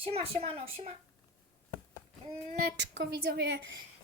Siema, siemano, siema. Neczko, widzowie.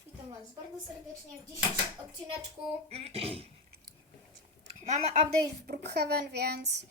Witam Was bardzo serdecznie w dzisiejszym odcineczku. Mamy update w Brookhaven, więc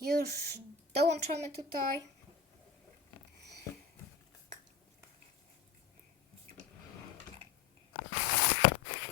już dołączamy tutaj.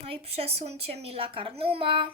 No i przesuńcie mi Lakarnuma.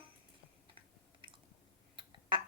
A,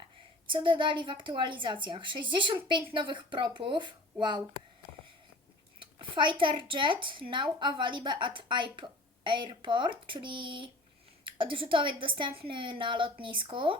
Co dodali w aktualizacjach? 65 nowych propów. Wow. Fighter Jet now available at airport, czyli odrzutowiec dostępny na lotnisku.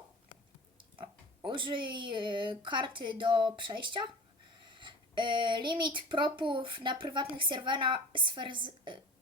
Użyj y, karty do przejścia. Y, Limit propów na prywatnych serwera, sfer,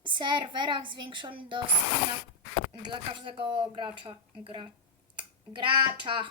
serwerach zwiększony do 100 na, dla każdego gracza. Gra, gracza.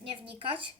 Nie wnikać.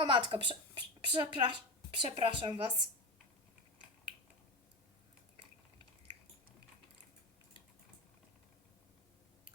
O matko, prze, prze, przeprasz, przepraszam was.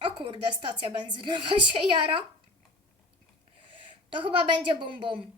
O kurde, stacja benzynowa się jara. To chyba będzie bum bum.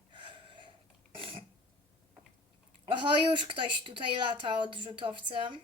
Oho, już ktoś tutaj lata odrzutowcem.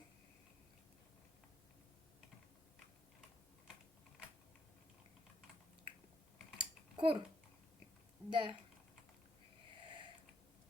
Kurde.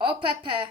OPP.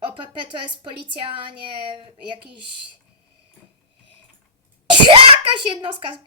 OPP to jest policja, a nie jakiś. Jakaś jednostka.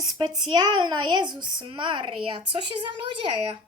Specjalna, Jezus Maria, co się ze mną dzieje?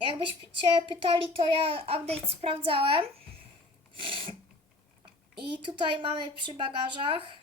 Jakbyście pytali, to ja update sprawdzałem. I tutaj mamy przy bagażach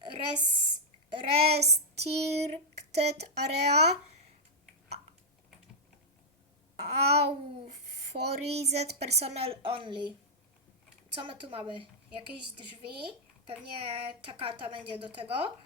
res, restricted area authorized personnel only. Co my tu mamy? Jakieś drzwi? Pewnie ta karta będzie do tego.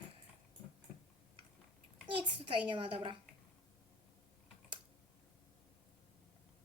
Nic tutaj nie ma, dobra.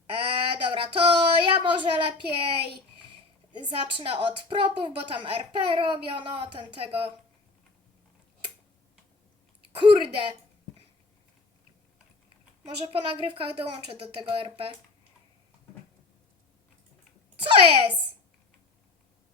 E, dobra, to ja może lepiej zacznę od propów, bo tam RP robiono, ten tego. Kurde. Może po nagrywkach dołączę do tego RP. Co jest?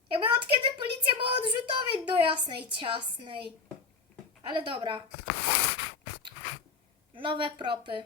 Jakby od kiedy policja była odrzutowiec do jasnej ciasnej. Ale dobra. Nowe propy.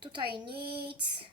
Tutaj nic.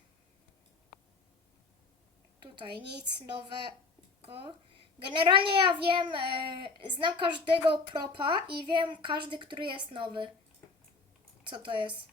Tutaj nic nowego. Generalnie ja wiem, e, znam każdego propa i wiem każdy, który jest nowy. Co to jest?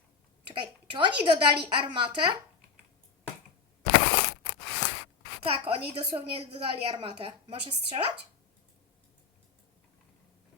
Czekaj, czy oni dodali armatę? Tak, oni dosłownie dodali armatę. Może strzelać?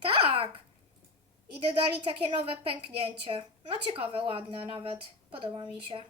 Tak. I dodali takie nowe pęknięcie. No ciekawe, ładne nawet. Podoba mi się.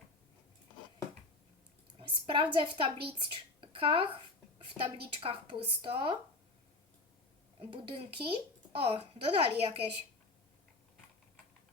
Sprawdzę w tabliczkach. W tabliczkach pusto. Budynki. O, dodali jakieś.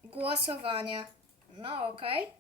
Głosowanie. No, okej.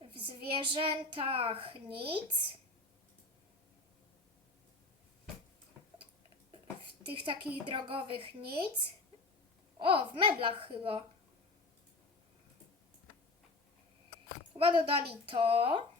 W zwierzętach nic. W tych takich drogowych nic. O, w meblach chyba. Chyba dodali to.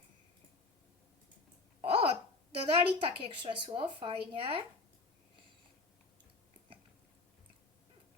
O, dodali takie krzesło, fajnie.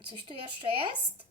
Coś tu jeszcze jest?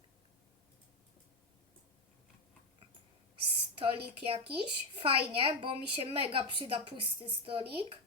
Stolik jakiś. Fajnie, bo mi się mega przyda pusty stolik.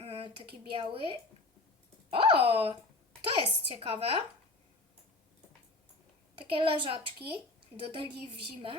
Yy, taki biały. O, to jest ciekawe. Takie leżaczki dodali w zimę.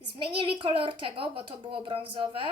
Zmienili kolor tego, bo to było brązowe.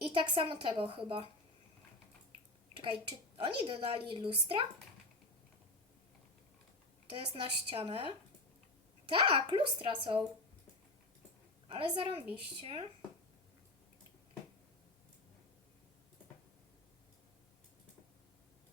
I tak samo tego chyba. Czekaj, czy oni dodali lustra? To jest na ścianę. Tak, lustra są. Ale zarąbiście.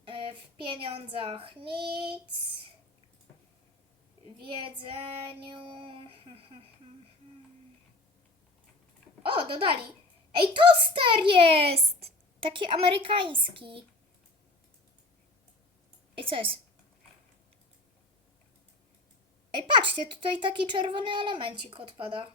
E, W pieniądzach nic. W jedzeniu. O, dodali. Ej, toster jest! Taki amerykański. Ej, co jest? Ej, patrzcie, tutaj taki czerwony elemencik odpada.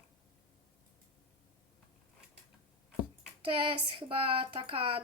To jest chyba taka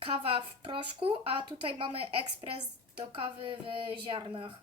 kawa w proszku, a tutaj mamy ekspres do kawy w ziarnach.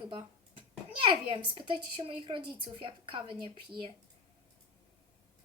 Chyba. Nie wiem, spytajcie się moich rodziców, ja kawy nie piję.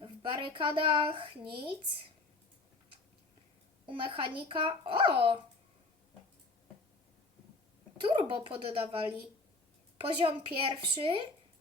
W barykadach nic. U mechanika. O! Turbo poddawali. Poziom pierwszy,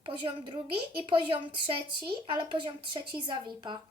poziom drugi i poziom trzeci, ale poziom trzeci za VIP-a.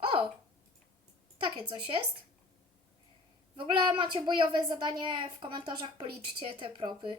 O! Takie coś jest. W ogóle macie bojowe zadanie w komentarzach, policzcie te propy.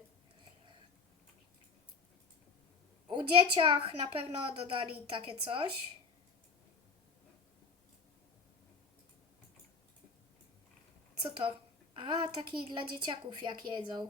U dzieciach na pewno dodali takie coś. Co to? A, taki dla dzieciaków jak jedzą.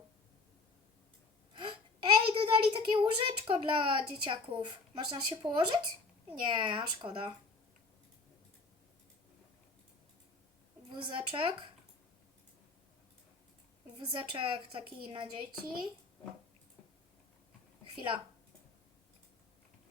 Ej, dodali takie łóżeczko dla dzieciaków. Można się położyć? Nie, a szkoda. Wózeczek. Wózeczek taki na dzieci. Chwila.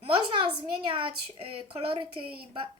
Można zmieniać y, kolory tej ba-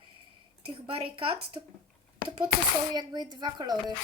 tych barykad. To, to po co są jakby dwa kolory?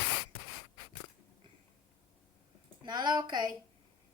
No ale okej.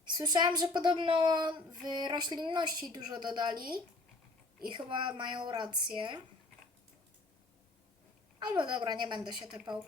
Słyszałem, że podobno w roślinności dużo dodali. I chyba mają rację. Albo dobra, nie będę się tepał.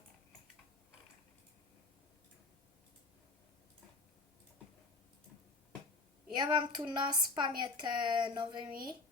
Ja wam tu naspamię te nowymi.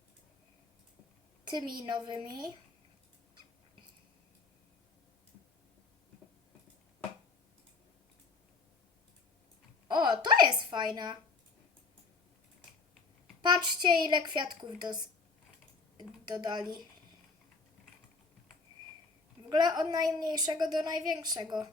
Tymi nowymi. O, to jest fajne. Patrzcie, ile kwiatków dos- dodali. W ogóle od najmniejszego do największego.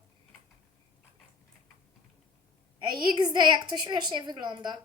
Ej, XD, jak to śmiesznie wygląda.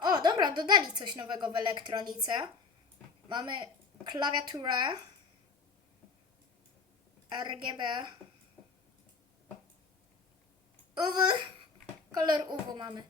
O, dobra, dodali coś nowego w elektronice. Mamy klawiaturę RGB. UW. Kolor UW mamy.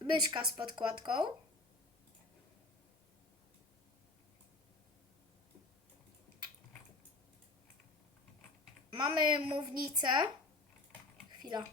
Myszka z podkładką. Mamy mównicę. Chwila.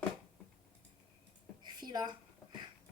Chwila.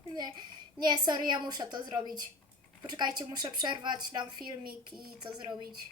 Nie, nie, sorry, ja muszę to zrobić. Poczekajcie, muszę przerwać nam filmik i to zrobić.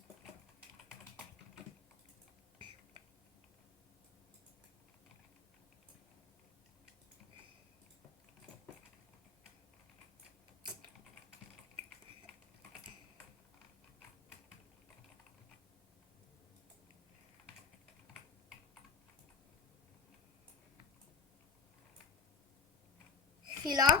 Chwila.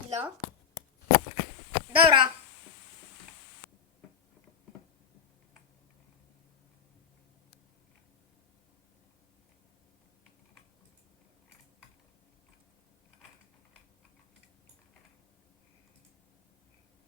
Chwila. Dobra.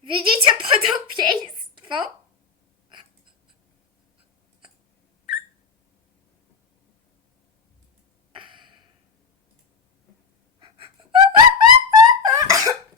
Widzicie podobieństwo?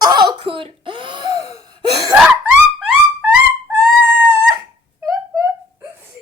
O kur...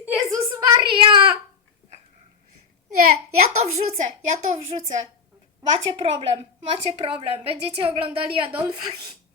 Jezus Maria! Nie, ja to wrzucę, ja to wrzucę. Macie problem, macie problem. Będziecie oglądali Adolfa Hitlera.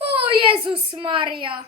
O Jezus Maria!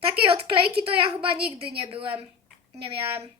Takiej odklejki to ja chyba nigdy nie byłem. Nie miałem.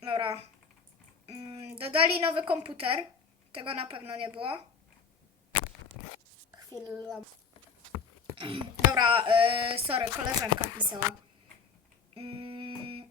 Dobra. Mm, dodali nowy komputer. Tego na pewno nie było. Chwila. Dobra, yy, sorry, koleżanka pisała. Mm,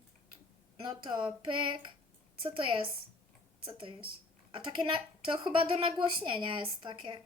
no to pyk. Co to jest? Co to jest? A takie na, to chyba do nagłośnienia jest takie.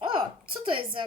O, co to jest za.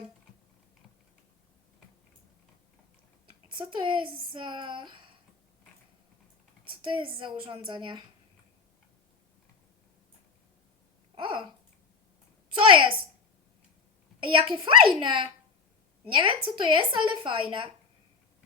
Co to jest za. Co to jest za urządzenie? O! Co jest? Jakie fajne! Nie wiem, co to jest, ale fajne.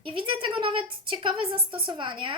I widzę tego nawet ciekawe zastosowanie.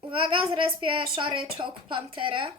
Uwaga, zrespię szary czołg panterę.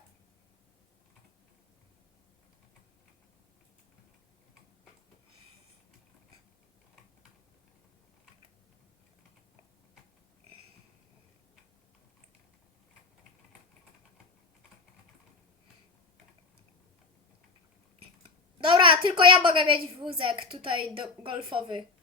Dobra, tylko ja mogę mieć wózek tutaj do, golfowy.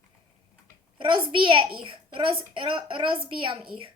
Rozbiję ich. Roz, ro, rozbijam ich.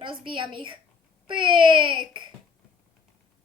Rozbijam ich. Pyk.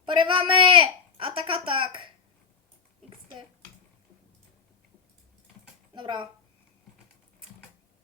Porywamy. Atak, atak. XD. Dobra.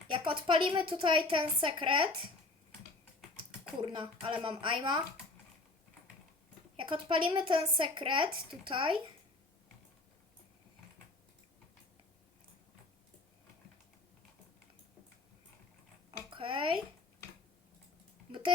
Jak odpalimy tutaj ten sekret. Kurna, ale mam aima. Jak odpalimy ten sekret tutaj. Okej. Bo to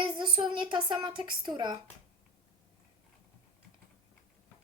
ta sama tekstura.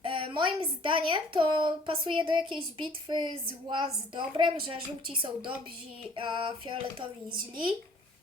E, moim zdaniem to pasuje do jakiejś bitwy zła z dobrem, że żółci są dobrzy, a fioletowi źli.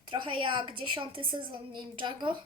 Trochę jak dziesiąty sezon Ninjago.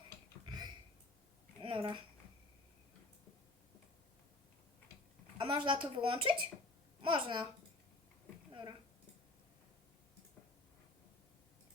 Dobra. A można to wyłączyć? Można. Dobra.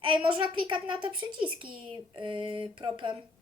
Ej, można klikać na te przyciski yy, propem.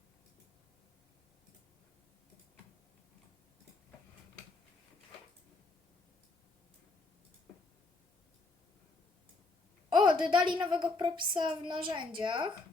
O, dodali nowego propsa w narzędziach.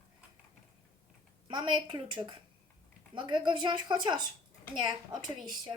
Mamy kluczyk. Mogę go wziąć chociaż? Nie, oczywiście.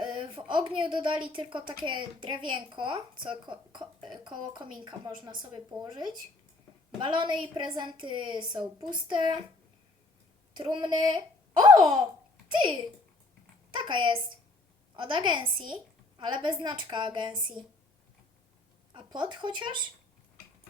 Y, W ogniu dodali tylko takie drewienko, co ko ko y, koło kominka można sobie położyć. Balony i prezenty są puste. Trumny. O! Ty! Taka jest. Od agencji, ale bez znaczka agencji. A pod chociaż?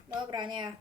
Dobra, nie.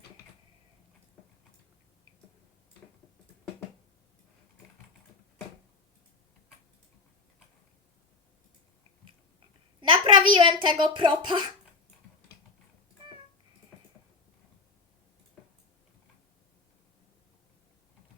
Naprawiłem tego propa.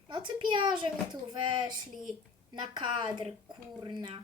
No typiarze mi tu weszli na kadr, kurna.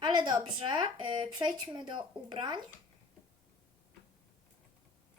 Ale dobrze, y, przejdźmy do ubrań.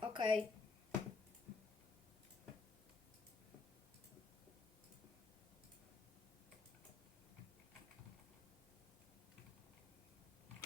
Okej.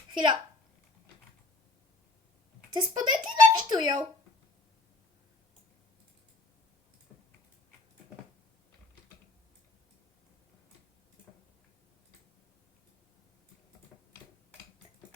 Chwila. Te spodeki lewitują.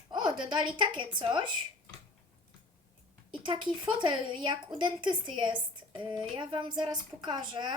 O, dodali takie coś. Taki fotel, jak u dentysty jest. Y, Ja wam zaraz pokażę.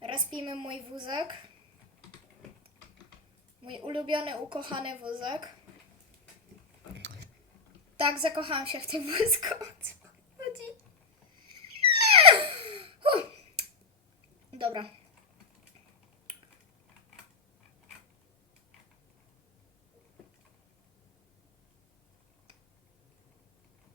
Rozpijmy mój wózek. Mój ulubiony, ukochany wózek. Tak, zakochałam się w tym wózku. Co chodzi? Dobra.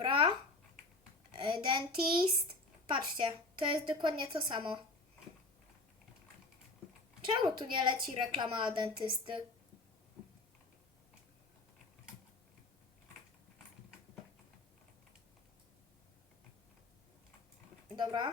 Dobra. E, Dentist. Patrzcie, to jest dokładnie to samo. Czemu tu nie leci reklama dentysty? Dobra.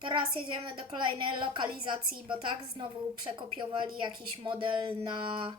Teraz jedziemy do kolejnej lokalizacji, bo tak, znowu przekopiowali jakiś model na...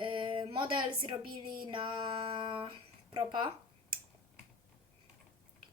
y, model zrobili na propa.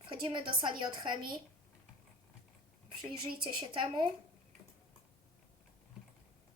Wchodzimy do sali od chemii. Przyjrzyjcie się temu.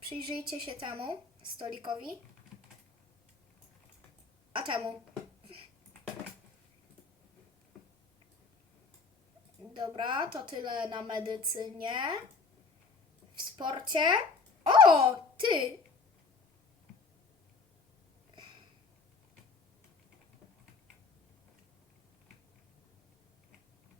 Przyjrzyjcie się temu stolikowi. A temu. Dobra, to tyle na medycynie. W sporcie. O, ty!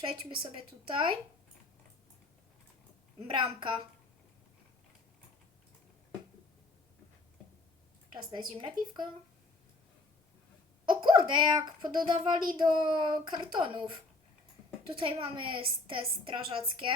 Przejdźmy sobie tutaj. Bramka. Czas na zimne piwko. O kurde, jak pododawali do kartonów. Tutaj mamy te strażackie.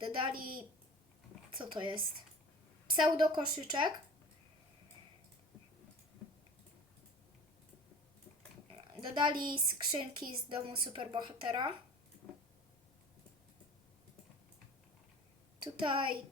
Dodali. Co to jest? Pseudokoszyczek. Dodali skrzynki z domu superbohatera. Tutaj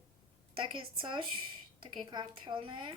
takie coś, takie kartony.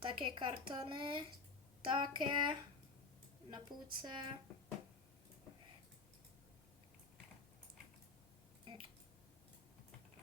Takie kartony, takie na półce.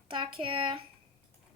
Takie.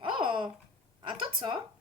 O! A to co?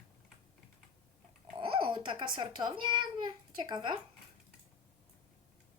O, taka sortownia jakby. Ciekawe.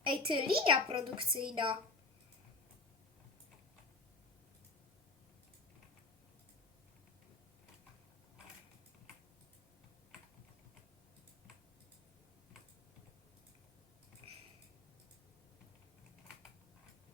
Ej, ty, linia produkcyjna.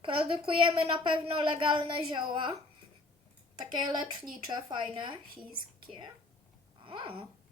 Produkujemy na pewno legalne zioła. Takie lecznicze, fajne, chińskie. O.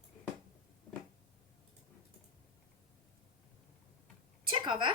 Ciekawe.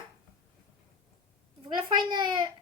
W ogóle fajne,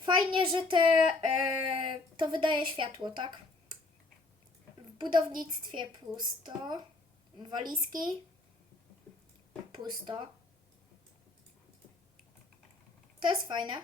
fajnie, że te, e, to wydaje światło, tak? W budownictwie pusto. Walizki pusto. To jest fajne.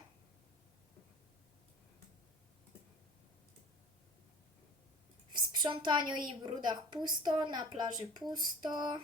W sprzątaniu i brudach pusto, na plaży pusto,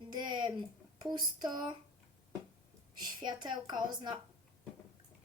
dym pusto, światełka ozna...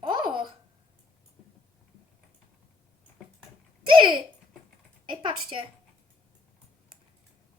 O! Ty! Ej, patrzcie.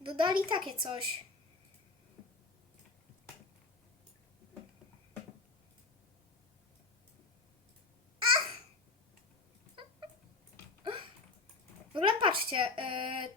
Dodali takie coś. W ogóle patrzcie, yy,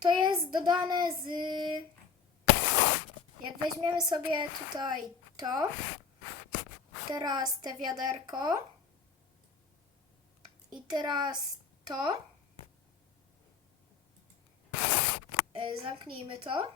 to jest dodane z. Jak weźmiemy sobie tutaj to, teraz te wiaderko i teraz to. Yy, zamknijmy to.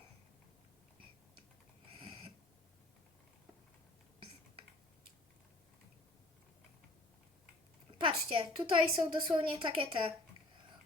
Patrzcie, tutaj są dosłownie takie te.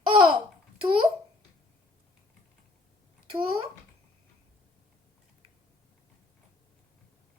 O! Tu? Tu?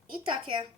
I takie.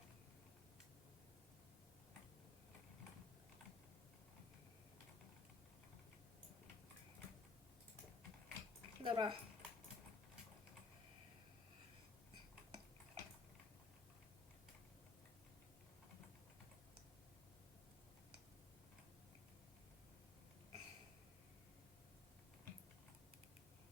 Dobra.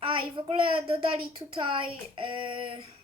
A i w ogóle dodali tutaj. Yy...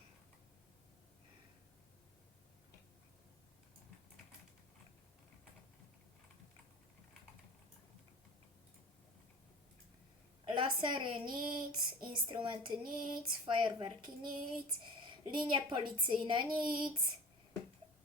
Lasery nic, instrumenty nic, fajerwerki nic, linie policyjne nic,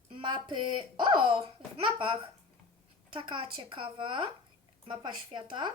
mapy. O! W mapach! Taka ciekawa mapa świata.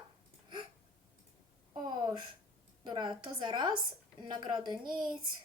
Oż. Dobra, to zaraz. Nagrody nic.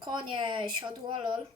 Konie, siodło, lol.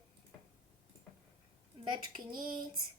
Beczki nic.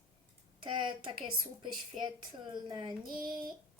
Te takie słupy świetlne nic.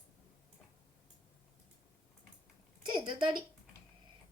Ty, dodali...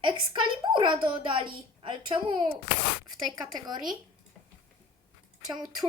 Excalibura dodali. Ale czemu w tej kategorii? Czemu tu?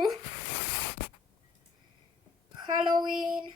Halloween.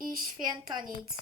I święta nic.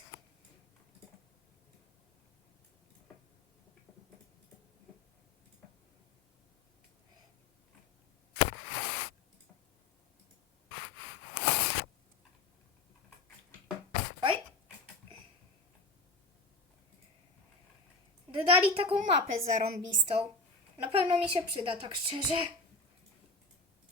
Dodali taką mapę zarąbistą. Na pewno mi się przyda, tak szczerze.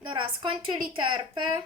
Dobra, skończy liter P.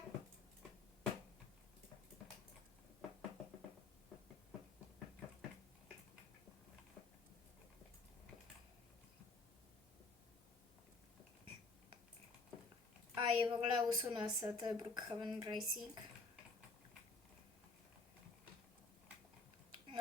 A i w ogóle usunę sobie Brookhaven Racing.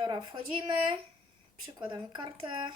Dobra, wchodzimy. Przykładamy kartę.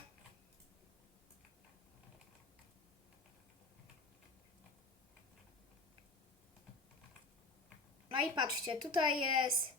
No i patrzcie, tutaj jest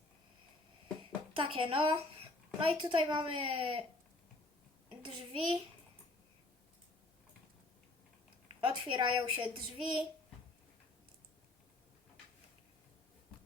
takie no. No i tutaj mamy drzwi. Otwierają się drzwi.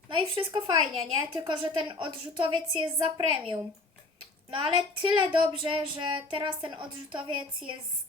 No i wszystko fajnie, nie? Tylko, że ten odrzutowiec jest za premium. No ale tyle dobrze, że teraz ten odrzutowiec jest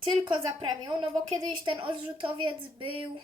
tylko za premium, no bo kiedyś ten odrzutowiec był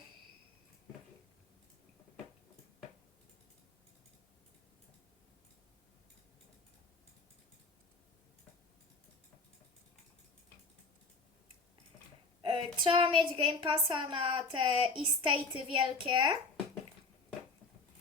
E, Trzeba mieć Game Passa na te estate'y wielkie.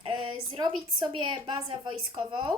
E, Zrobić sobie bazę wojskową.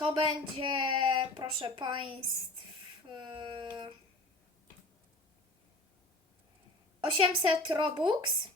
To będzie, proszę Państwa, 800 Robux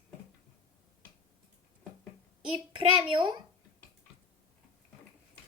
i premium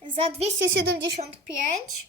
za 275.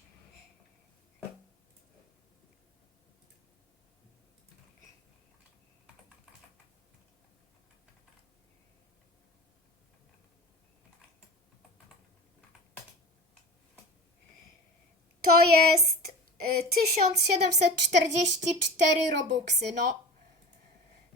To jest y, 1744 robuxy. No,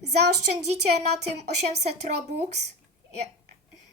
zaoszczędzicie na tym 800 robux.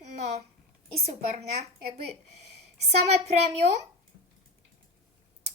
No, i super, nie? Jakby same premium,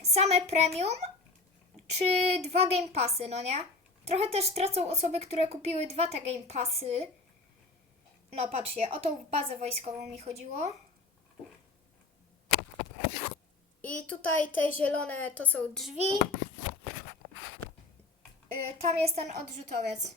same premium, czy dwa game passy, no nie? Trochę też tracą osoby, które kupiły dwa te game passy. No, patrzcie, o tą bazę wojskową mi chodziło. I tutaj te zielone to są drzwi. Y, Tam jest ten odrzutowiec.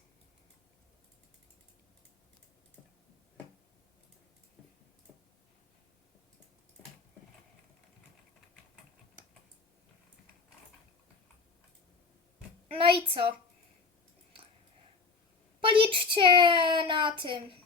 No i co? Policzcie na tym.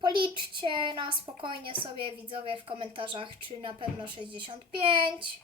Policzcie na spokojnie sobie widzowie w komentarzach, czy na pewno 65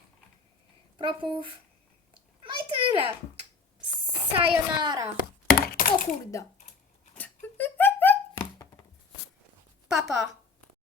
propów. No i tyle. Sayonara. O kurde. Papa.